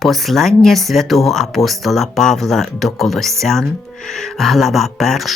Послання святого апостола Павла до Колосян, глава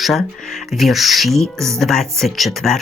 1, вірші з 24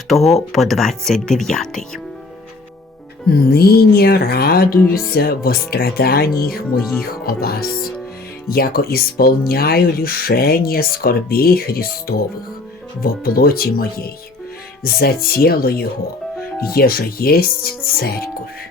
по 29. Ныне радуюся во страданиях моих о вас, яко исполняю лишение скорбей Христовых во плоти моей, за тело Его, еже есть церковь.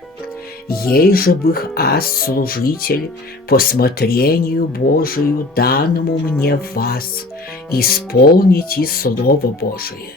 Ей же бых аз служитель по смотрению Божию, данному мне в вас, исполните Слово Божие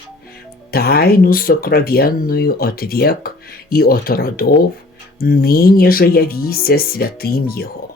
тайну сокровенную от век и от родов, ныне же явися святым Его.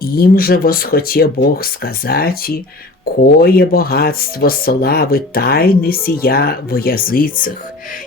Им же восхоте Бог сказать, и, кое богатство славы тайны сия во языцах,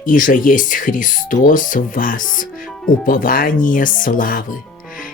и же есть Христос в вас, упование славы.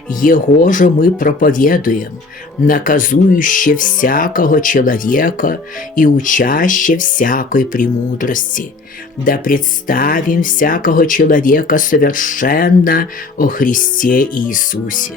Его же мы проповедуем, наказующе всякого человека и учаще всякой премудрости, да представим всякого человека совершенно о Христе Иисусе.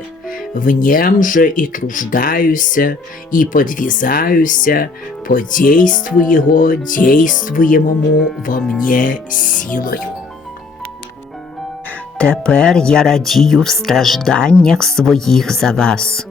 В нем же и труждаюся, и подвязаюся по действу Его, действуемому во мне силою. Тепер я радію в стражданнях своїх за вас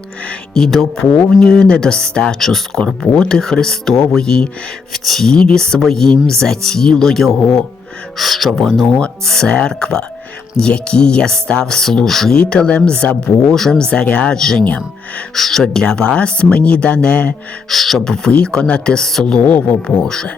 і доповнюю недостачу скорботи Христової в тілі своїм за тіло Його, що воно церква, якій я став служителем за Божим зарядженням, що для вас мені дане, щоб виконати Слово Боже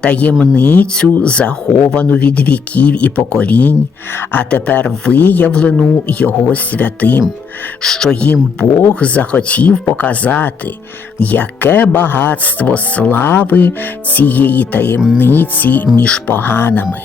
таємницю, заховану від віків і поколінь, а тепер виявлену Його святим, що їм Бог захотів показати, яке багатство слави цієї таємниці між поганами.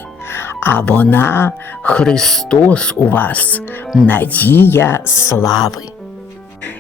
А вона Христос у вас, надія слави.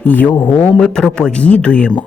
Його ми проповідуємо,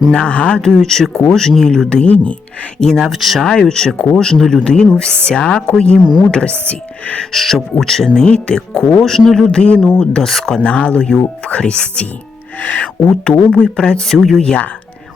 нагадуючи кожній людині і навчаючи кожну людину всякої мудрості, щоб учинити кожну людину досконалою в Христі. У тому й працюю я,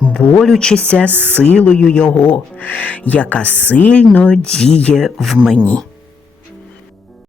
борючися з силою Його, яка сильно діє в мені.